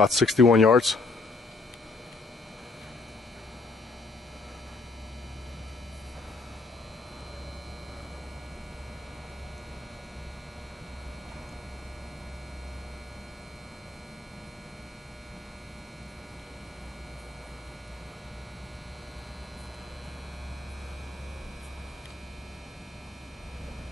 About 61 yards.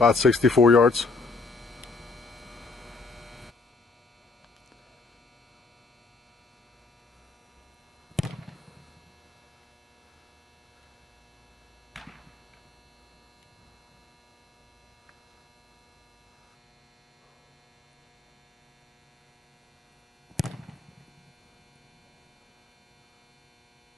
About 64 yards.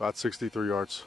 About 63 yards.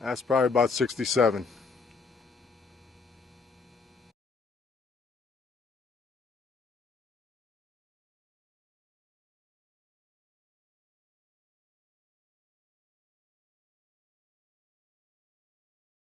That's probably about 67.